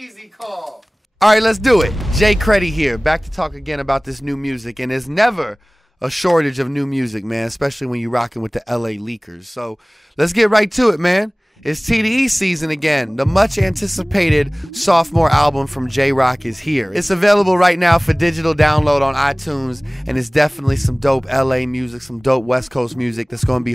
easy call. All right, let's do it. Jay Creddy here, back to talk again about this new music, and there's never a shortage of new music, man, especially when you're rocking with the LA Leakers. So let's get right to it, man. It's TDE season again. The much anticipated sophomore album from Jay Rock is here. It's available right now for digital download on iTunes, and it's definitely some dope LA music, some dope West Coast music that's going to be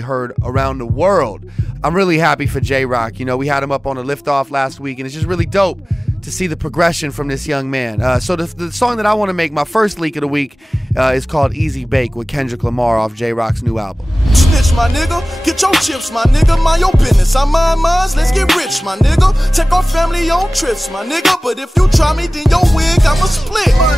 heard around the world. I'm really happy for Jay Rock. You know, we had him up on a liftoff last week, and it's just really dope to see the progression from this young man. Uh, so the, the, song that I want to make my first leak of the week uh, is called "Easy Bake" with Kendrick Lamar off Jay Rock's new album. Snitch, my nigga. Get your chips, my nigga. Mind your business. I mind mine. Let's get rich, my nigga. Take our family on trips, my nigga. But if you try me, then your wig I'ma split, my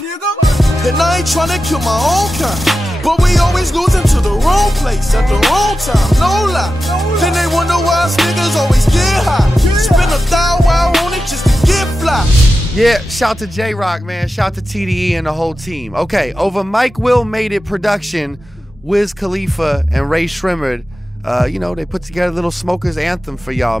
nigga. And I ain't trying to kill my own kind. But we always losing to the wrong place at the wrong time, no lie. Then they wonder why us niggas always get high. Spend a thou while on it just to get fly. Yeah, shout to Jay Rock, man. Shout to TDE and the whole team. Okay, over Mike Will Made It production, Wiz Khalifa and Rae Sremmurd, uh, you know, they put together a little smokers anthem for y'all,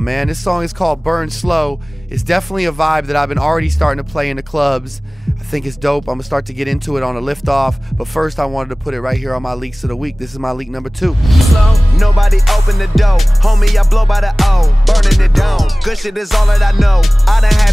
man. This song is called Burn Slow. It's definitely a vibe that I've been already starting to play in the clubs. I think it's dope. I'm gonna start to get into it on a liftoff. But first, I wanted to put it right here on my leaks of the week. This is my leak number two. Slow, nobody open the door. Homie, I blow by the O, burning it down. Good shit is all that I know. I done had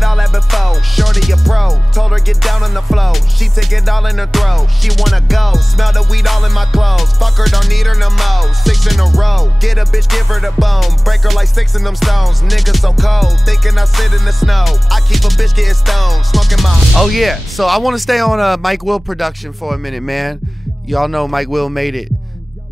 her get down on the flow. She take it all in her throat. She wanna go, smell the weed all in my clothes. Fuck her, don't need her no more. Six in a row, get a bitch, give her the bone. Break her like sticks in them stones. Niggas so cold, thinking I sit in the snow. I keep a bitch getting stoned, smoking my. Oh yeah. So I want to stay on uh, Mike Will production for a minute, man. Y'all know Mike Will made it.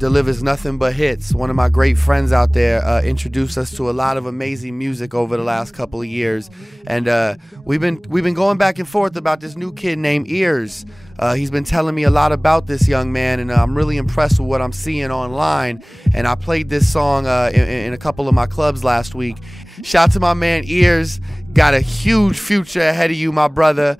Delivers nothing but hits. One of my great friends out there uh, introduced us to a lot of amazing music over the last couple of years, and uh, we've been we've been going back and forth about this new kid named Eearz. Uh, he's been telling me a lot about this young man, and I'm really impressed with what I'm seeing online. And I played this song uh, in, in a couple of my clubs last week. Shout to my man Eearz. Got a huge future ahead of you, my brother.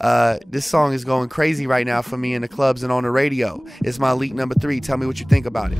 Uh, this song is going crazy right now for me in the clubs and on the radio. It's my leak number three. Tell me what you think about it.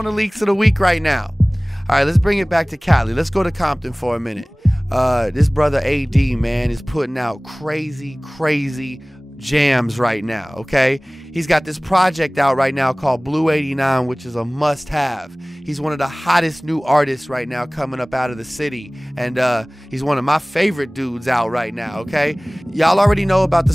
On the leaks of the week right now. All right, let's bring it back to Cali. Let's go to Compton for a minute. Uh, this brother AD, man, is putting out crazy, crazy jams right now, okay? He's got this project out right now called Blue 89, which is a must have. He's one of the hottest new artists right now coming up out of the city. And uh, he's one of my favorite dudes out right now, okay? Y'all already know about the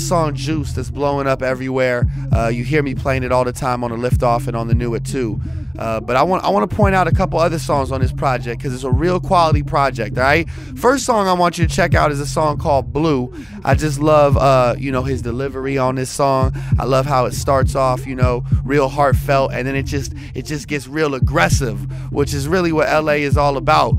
song Juice that's blowing up everywhere. Uh, you hear me playing it all the time on the Liftoff and on the New It too. Uh, but I want I want to point out a couple other songs on this project because it's a real quality project. All right, first song I want you to check out is a song called Blue. I just love uh, you know his delivery on this song. I love how it starts off you know real heartfelt and then it just it just gets real aggressive, which is really what LA is all about.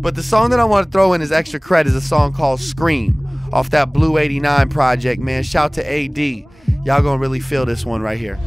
But the song that I want to throw in as extra credit is a song called Scream off that Blue 89 project. Man, shout to AD. Y'all gonna really feel this one right here.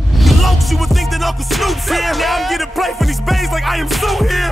Uncle Snoop's here. Now I'm getting play for these bays like I am so here.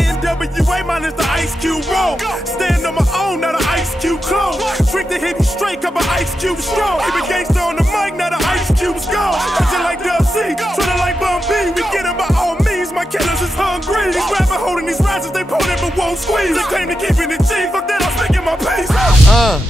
NWA minus the Ice Cube roll. Stand on my own, not an Ice Cube clone. Trick to hit me straight, cup of Ice Cube strong. A gangster on the mic, now the Ice Cube's gone. Bitchin' like Dub C, tryna like Bun B. We get it by all means, my killers is hungry. These rappers holding these ratchets, they pull it but won't squeeze. They claim to keep it in G, fuck that, I'm speaking my pace. Uh.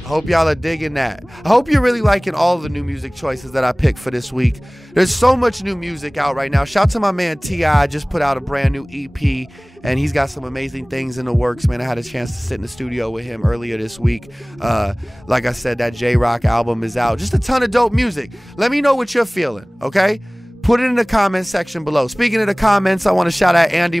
Hope y'all are digging that. I hope you're really liking all the new music choices that I picked for this week. There's so much new music out right now. Shout out to my man T.I. just put out a brand new EP and he's got some amazing things in the works, man. I had a chance to sit in the studio with him earlier this week. Uh, like I said, that Jay Rock album is out. Just a ton of dope music. Let me know what you're feeling, okay? Put it in the comments section below. Speaking of the comments, I want to shout out Andy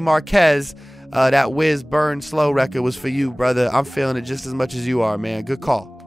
Marquez. Uh, that Wiz Burn Slow record was for you, brother. I'm feeling it just as much as you are, man. Good call.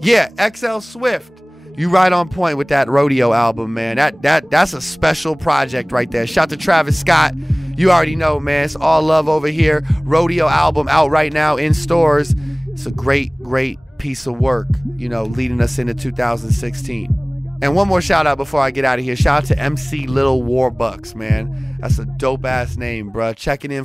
Yeah, XL Swift. You right on point with that rodeo album, man. That that that's a special project right there. Shout to Travis Scott. You already know, man. It's all love over here. Rodeo album out right now in stores. It's a great, great piece of work, you know, leading us into 2016. And one more shout out before I get out of here. Shout out to MC Little Warbucks, man. That's a dope ass name, bruh. Checking in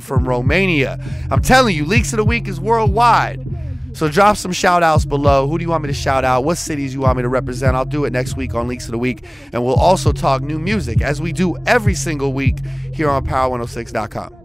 from Romania. I'm telling you, Leaks of the Week is worldwide. So drop some shout outs below. Who do you want me to shout out? What cities you want me to represent? I'll do it next week on Leaks of the Week. And we'll also talk new music as we do every single week here on Power106.com.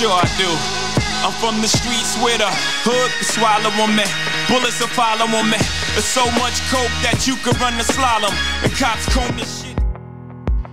sure I do. I'm from the streets where the hood can swallow on me. Bullets will follow on me. There's so much coke that you could run the slalom. And cops comb this shit.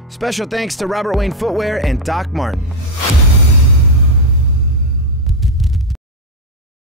Special thanks to Robert Wayne Footwear and Doc Martin.